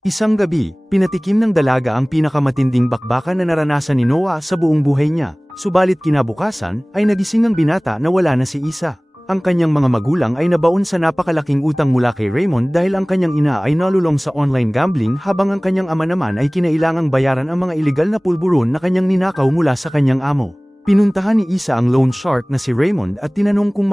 Isang gabi, pinatikim ng dalaga ang pinakamatinding bakbakan na naranasan ni Noah sa buong buhay niya, subalit kinabukasan, ay nagising ang binata na wala na si Isa. Ang kanyang mga magulang ay nabaon sa napakalaking utang mula kay Raymond dahil ang kanyang ina ay nalulong sa online gambling habang ang kanyang ama naman ay kinailangang bayaran ang mga iligal na pulburon na kanyang ninakaw mula sa kanyang amo. Pinuntahan ni Isa ang loan shark na si Raymond at tinanong kung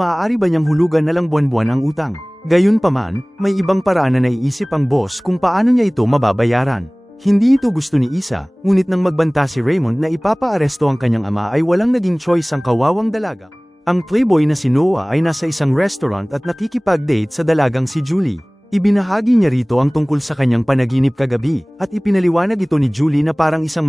maaari ba niyang hulugan na lang buwan-buwan ang utang. Gayunpaman, may ibang paraan na naiisip ang boss kung paano niya ito mababayaran. Hindi ito gusto ni Isa, ngunit nang magbanta si Raymond na ipapaaresto ang kanyang ama ay walang naging choice ang kawawang dalaga. Ang playboy na si Noah ay nasa isang restaurant at nakikipag-date sa dalagang si Julie. Ibinahagi niya rito ang tungkol sa kanyang panaginip kagabi, at ipinaliwanag ito ni Julie na parang isang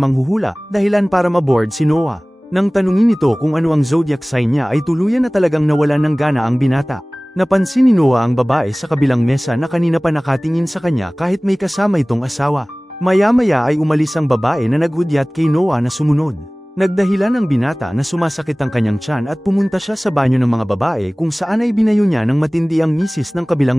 manghuhula, dahilan para maboard si Noah. Nang tanungin nito kung ano ang zodiac sign niya ay tuluyan na talagang nawalan ng gana ang binata. Napansin ni Noah ang babae sa kabilang mesa na kanina pa nakatingin sa kanya kahit may kasama itong asawa. Maya-maya ay umalis ang babae na naghudyat kay Noah na sumunod. Nagdahilan ang binata na sumasakit ang kanyang tiyan at pumunta siya sa banyo ng mga babae kung saan ay binayo niya ng matindi ang misis ng kabilang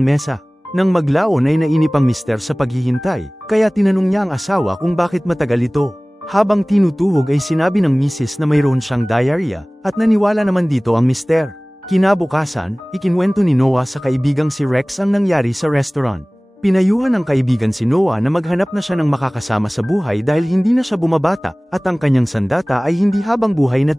mesa. Nang maglaon ay nainip ang mister sa paghihintay, kaya tinanong niya ang asawa kung bakit matagal ito. Habang tinutuhog ay sinabi ng misis na mayroon siyang diarrhea, at naniwala naman dito ang mister. Kinabukasan, ikinwento ni Noah sa kaibigang si Rex ang nangyari sa restaurant. Pinayuhan ng kaibigan si Noah na maghanap na siya ng makakasama sa buhay dahil hindi na siya bumabata, at ang kanyang sandata ay hindi habang buhay na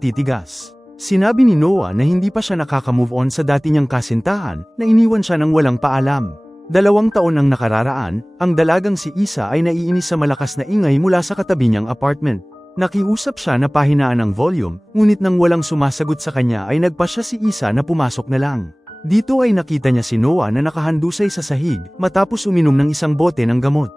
titigas. Sinabi ni Noah na hindi pa siya nakaka-move on sa dati niyang kasintahan, na iniwan siya ng walang paalam. Dalawang taon ang nakararaan, ang dalagang si Isa ay naiinis sa malakas na ingay mula sa katabi niyang apartment. Nakiusap siya na pahinaan ang volume, ngunit nang walang sumasagot sa kanya ay nagpa siya si Isa na pumasok na lang. Dito ay nakita niya si Noah na nakahandusay sa sahig, matapos uminom ng isang bote ng gamot.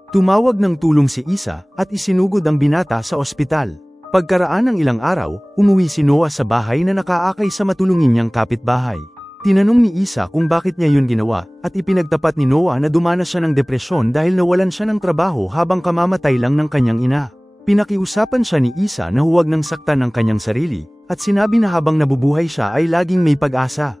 Tumawag ng tulong si Isa, at isinugod ang binata sa ospital. Pagkaraan ng ilang araw, umuwi si Noah sa bahay na nakaakay sa matulungin niyang kapitbahay. Tinanong ni Isa kung bakit niya yun ginawa, at ipinagtapat ni Noah na dumanas siya ng depresyon dahil nawalan siya ng trabaho habang kamamatay lang ng kanyang ina. Pinakiusapan siya ni Isa na huwag nang saktan ang kanyang sarili, at sinabi na habang nabubuhay siya ay laging may pag-asa.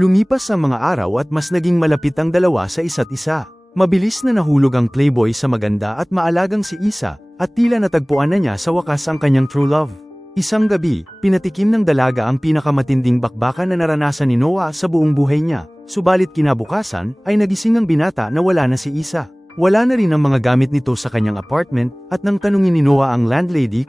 Lumipas ang mga araw at mas naging malapit ang dalawa sa isa't isa. Mabilis na nahulog ang playboy sa maganda at maalagang si Isa, at tila natagpuan na niya sa wakas ang kanyang true love. Isang gabi, pinatikim ng dalaga ang pinakamatinding bakbakan na naranasan ni Noah sa buong buhay niya, subalit kinabukasan, ay nagising ang binata na wala na si Isa. Wala na rin ang mga gamit nito sa kanyang apartment, at nang tanungin ni Noah ang landlady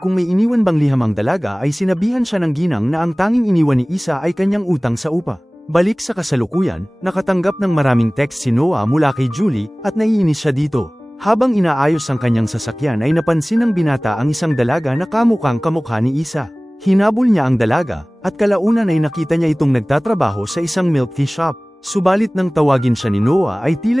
kung may iniwan bang liham ang dalaga ay sinabihan siya ng ginang na ang tanging iniwan ni Isa ay kanyang utang sa upa. Balik sa kasalukuyan, nakatanggap ng maraming text si Noah mula kay Julie, at naiinis siya dito. Habang inaayos ang kanyang sasakyan ay napansin ng binata ang isang dalaga na kamukhang kamukha ni Isa. Hinabol niya ang dalaga, at kalaunan ay nakita niya itong nagtatrabaho sa isang milk tea shop. Subalit nang tawagin siya ni Noah ay tila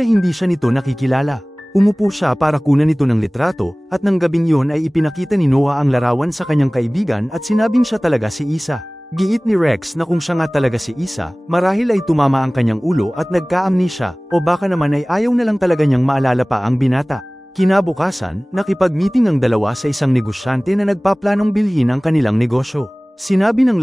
hindi siya nito nakikilala. Umupo siya para kunan ito ng litrato, at nang gabing yun ay ipinakita ni Noah ang larawan sa kanyang kaibigan at sinabing siya talaga si Isa. Giit ni Rex na kung siya nga talaga si Isa, marahil ay tumama ang kanyang ulo at nagka-amnesia, o baka naman ay ayaw na lang talaga niyang maalala pa ang binata. Kinabukasan, nakipag-meeting ang dalawa sa isang negosyante na nagpaplanong bilhin ang kanilang negosyo. Sinabi ng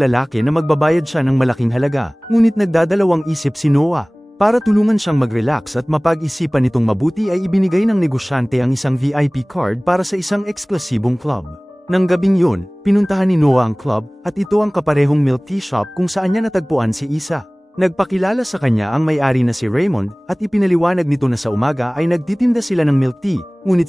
lalaki na magbabayad siya ng malaking halaga, ngunit nagdadalawang isip si Noah. Para tulungan siyang mag-relax at mapag-isipan nitong mabuti ay ibinigay ng negosyante ang isang VIP card para sa isang eksklusibong club. Nang gabing yun, pinuntahan ni Noah ang club, at ito ang kaparehong milk tea shop kung saan niya natagpuan si Isa. Nagpakilala sa kanya ang may-ari na si Raymond, at ipinaliwanag nito na sa umaga ay nagtitinda sila ng milk tea, ngunit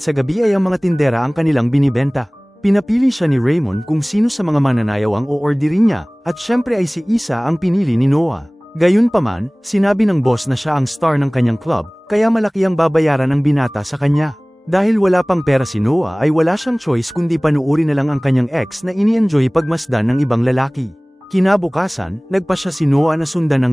sa gabi ay ang mga tindera ang kanilang binibenta. Pinapili siya ni Raymond kung sino sa mga mananayaw ang o-orderin niya, at syempre ay si Isa ang pinili ni Noah. Gayunpaman, sinabi ng boss na siya ang star ng kanyang club, kaya malaki ang babayaran ng binata sa kanya. Dahil wala pang pera si Noah ay wala siyang choice kundi panuuri na lang ang kanyang ex na ini-enjoy pagmasdan ng ibang lalaki. Kinabukasan, nagpa siya si Noah na sundan ng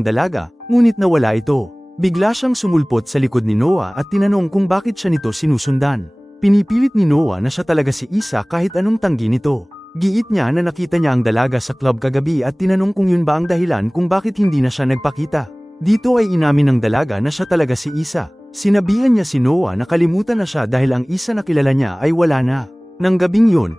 dalaga, ngunit nawala ito. Bigla siyang sumulpot sa likod ni Noah at tinanong kung bakit siya nito sinusundan. Pinipilit ni Noah na siya talaga si Isa kahit anong tanggi nito. Giit niya na nakita niya ang dalaga sa club kagabi at tinanong kung yun ba ang dahilan kung bakit hindi na siya nagpakita. Dito ay inamin ng dalaga na siya talaga si Isa. Sinabihan niya si Noah na kalimutan na siya dahil ang Isa na kilala niya ay wala na. Nang gabing yun,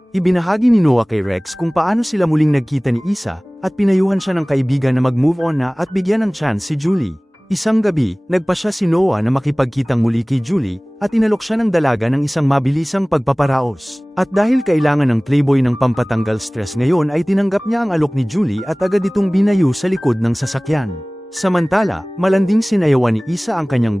ibinahagi ni Noah kay Rex kung paano sila muling nagkita ni Isa, at pinayuhan siya ng kaibigan na mag-move on na at bigyan ng chance si Julie. Isang gabi, nagpa siya si Noah na makipagkitang muli kay Julie, at inalok siya ng dalaga ng isang mabilisang pagpaparaos. At dahil kailangan ng playboy ng pampatanggal stress ngayon ay tinanggap niya ang alok ni Julie at agad itong binayo sa likod ng sasakyan. Samantala, malanding sinayawan ni Isa ang kanyang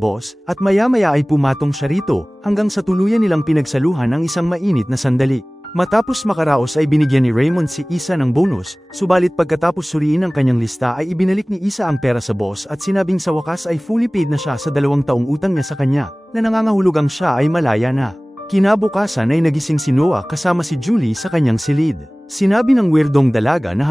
boss, at maya-maya ay pumatong siya rito, hanggang sa tuluyan nilang pinagsaluhan ang isang mainit na sandali. Matapos makaraos ay binigyan ni Raymond si Isa ng bonus, subalit pagkatapos suriin ang kanyang lista ay ibinalik ni Isa ang pera sa boss at sinabing sa wakas ay fully paid na siya sa dalawang taong utang niya sa kanya, na nangangahulugang siya ay malaya na. Kinabukasan ay nagising si Noah kasama si Julie sa kanyang silid. Sinabi ng weirdong dalaga na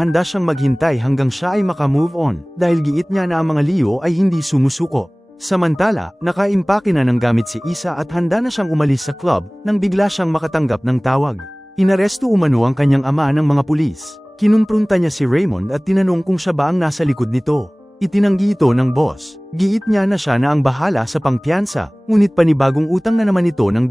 handa siyang maghintay hanggang siya ay makamove on, dahil giit niya na ang mga liyo ay hindi sumusuko. Samantala, nakaimpake na ng gamit si Isa at handa na siyang umalis sa club, nang bigla siyang makatanggap ng tawag. Inaresto umano ang kanyang ama ng mga pulis. Kinumprunta niya si Raymond at tinanong kung siya ba ang nasa likod nito. Itinanggi ito ng boss. Giit niya na siya na ang bahala sa pangpiyansa, ngunit panibagong utang na naman ito ng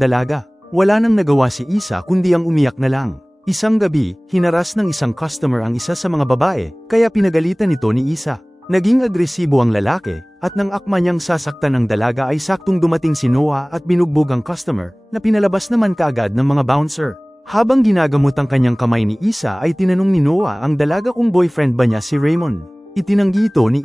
dalaga. Wala nang nagawa si Isa kundi ang umiyak na lang. Isang gabi, hinaras ng isang customer ang isa sa mga babae, kaya pinagalitan ito ni Isa. Naging agresibo ang lalaki, at nang akma niyang sasaktan ng dalaga ay saktong dumating si Noah at binugbog ang customer, na pinalabas naman kaagad ng mga bouncer. Habang ginagamot ang kanyang kamay ni Isa ay tinanong ni Noah ang dalaga kung boyfriend ba niya si Raymond. Itinanggi ito ni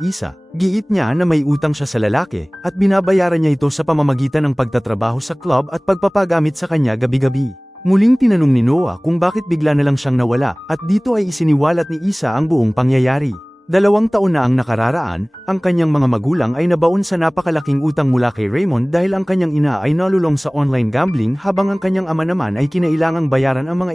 Isa. Giit niya na may utang siya sa lalaki, at binabayaran niya ito sa pamamagitan ng pagtatrabaho sa club at pagpapagamit sa kanya gabi-gabi. Muling tinanong ni Noah kung bakit bigla na lang siyang nawala, at dito ay isiniwalat ni Isa ang buong pangyayari. Dalawang taon na ang nakararaan, ang kanyang mga magulang ay nabaon sa napakalaking utang mula kay Raymond dahil ang kanyang ina ay nalulong sa online gambling habang ang kanyang ama naman ay kinailangang bayaran ang mga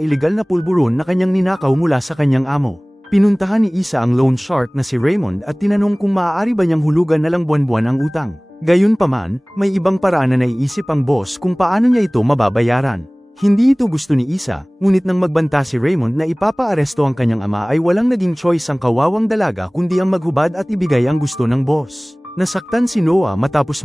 ilegal na pulburon na kanyang ninakaw mula sa kanyang amo. Pinuntahan ni Isa ang loan shark na si Raymond at tinanong kung maaari ba niyang hulugan na lang buwan-buwan ang utang. Gayunpaman, may ibang paraan na naiisip ang boss kung paano niya ito mababayaran. Hindi ito gusto ni Isa, ngunit nang magbanta si Raymond na ipapaaresto ang kanyang ama ay walang naging choice ang kawawang dalaga kundi ang maghubad at ibigay ang gusto ng boss. Nasaktan si Noah matapos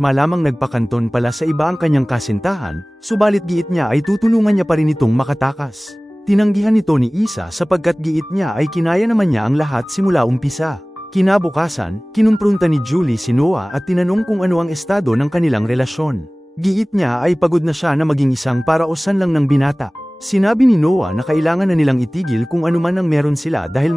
malamang nagpakanton pala sa iba ang kanyang kasintahan, subalit giit niya ay tutulungan niya pa rin itong makatakas. Tinanggihan ito ni Isa sapagkat giit niya ay kinaya naman niya ang lahat simula umpisa. Kinabukasan, kinumprunta ni Julie si Noah at tinanong kung ano ang estado ng kanilang relasyon. Giit niya ay pagod na siya na maging isang paraosan lang ng binata. Sinabi ni Noah na kailangan na nilang itigil kung anuman ang meron sila dahil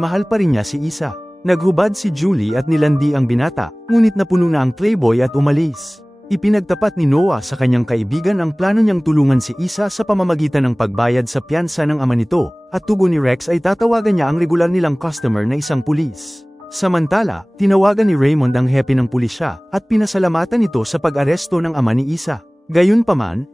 mahal pa rin niya si Isa. Naghubad si Julie at nilandi ang binata, ngunit napuno na ang playboy at umalis. Ipinagtapat ni Noah sa kanyang kaibigan ang plano niyang tulungan si Isa sa pamamagitan ng pagbayad sa piyansa ng ama nito, at tugon ni Rex ay tatawagan niya ang regular nilang customer na isang pulis. Samantala, tinawagan ni Raymond ang hepe ng pulisya, at pinasalamatan ito sa pag-aresto ng ama ni Isa. Gayunpaman,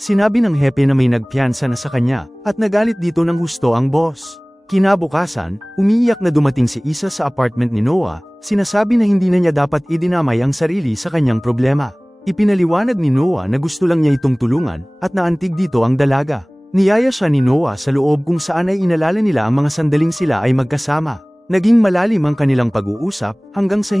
sinabi ng hepe na may nagpiyansa na sa kanya, at nagalit dito ng husto ang boss. Kinabukasan, umiiyak na dumating si Isa sa apartment ni Noah, sinasabi na hindi na niya dapat idinamay ang sarili sa kanyang problema. Ipinaliwanag ni Noah na gusto lang niya itong tulungan, at naantig dito ang dalaga. Niyaya siya ni Noah sa loob kung saan ay inalala nila ang mga sandaling sila ay magkasama. Naging malalim ang kanilang pag-uusap hanggang sa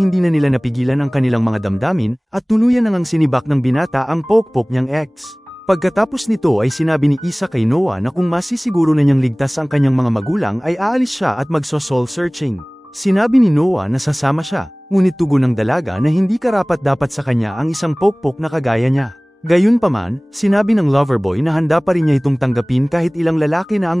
hindi na nila napigilan ang kanilang mga damdamin at tuluyan ang sinibak ng binata ang pokpok niyang ex. Pagkatapos nito ay sinabi ni Isa kay Noah na kung masisiguro na niyang ligtas ang kanyang mga magulang ay aalis siya at magso-soul searching. Sinabi ni Noah na sasama siya, ngunit tugon ng dalaga na hindi karapat dapat sa kanya ang isang pokpok na kagaya niya. Gayunpaman, sinabi ng loverboy na handa pa rin niya itong tanggapin kahit ilang lalaki na ang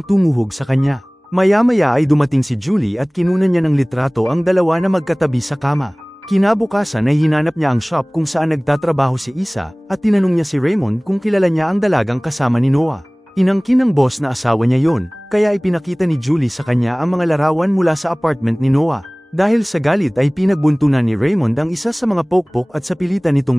tumuhog sa kanya. Maya-maya ay dumating si Julie at kinunan niya ng litrato ang dalawa na magkatabi sa kama. Kinabukasan ay hinanap niya ang shop kung saan nagtatrabaho si Isa, at tinanong niya si Raymond kung kilala niya ang dalagang kasama ni Noah. Inangkin ng boss na asawa niya yon, kaya ipinakita ni Julie sa kanya ang mga larawan mula sa apartment ni Noah. Dahil sa galit ay pinagbuntunan ni Raymond ang isa sa mga pokpok at sa pilitan nitong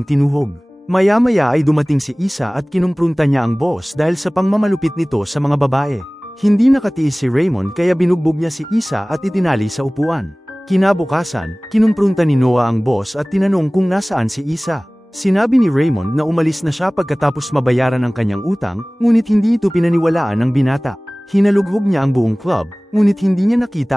tinuhog. Maya-maya ay dumating si Isa at kinumprunta niya ang boss dahil sa pangmamalupit nito sa mga babae. Hindi nakatiis si Raymond kaya binugbog niya si Isa at itinali sa upuan. Kinabukasan, kinumprunta ni Noah ang boss at tinanong kung nasaan si Isa. Sinabi ni Raymond na umalis na siya pagkatapos mabayaran ang kanyang utang, ngunit hindi ito pinaniwalaan ng binata. Hinalughog niya ang buong club, ngunit hindi niya nakita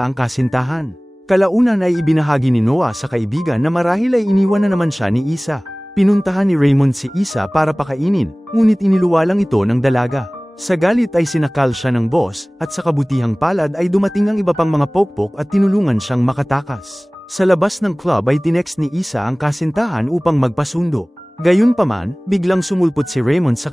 ang kasintahan. Kalaunan ay ibinahagi ni Noah sa kaibigan na marahil ay iniwan na naman siya ni Isa. Pinuntahan ni Raymond si Isa para pakainin, ngunit iniluwa lang ito ng dalaga. Sa galit ay sinakal siya ng boss, at sa kabutihang palad ay dumating ang iba pang mga pokpok at tinulungan siyang makatakas. Sa labas ng club ay tinext ni Isa ang kasintahan upang magpasundo. Gayunpaman, biglang sumulpot si Raymond sa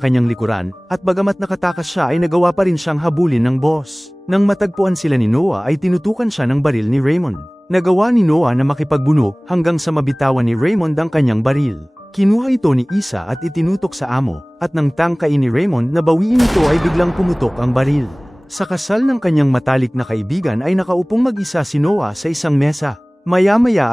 kanyang likuran, at bagamat nakatakas siya ay nagawa pa rin siyang habulin ng boss. Nang matagpuan sila ni Noah ay tinutukan siya ng baril ni Raymond. Nagawa ni Noah na makipagbuno hanggang sa mabitawan ni Raymond ang kanyang baril. Kinuha ito ni Isa at itinutok sa amo, at nang tangkain ni Raymond na bawiin ito ay biglang pumutok ang baril. Sa kasal ng kanyang matalik na kaibigan ay nakaupong mag-isa si Noah sa isang mesa. Maya-maya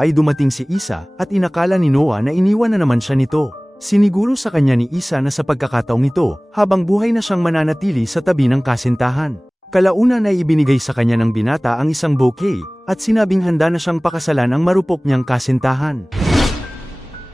ay dumating si Isa at inakala ni Noah na iniwan na naman siya nito. Siniguro sa kanya ni Isa na sa pagkakataong ito, habang buhay na siyang mananatili sa tabi ng kasintahan. Kalaunan ay ibinigay sa kanya ng binata ang isang bouquet, at sinabing handa na siyang pakasalan ang marupok niyang kasintahan.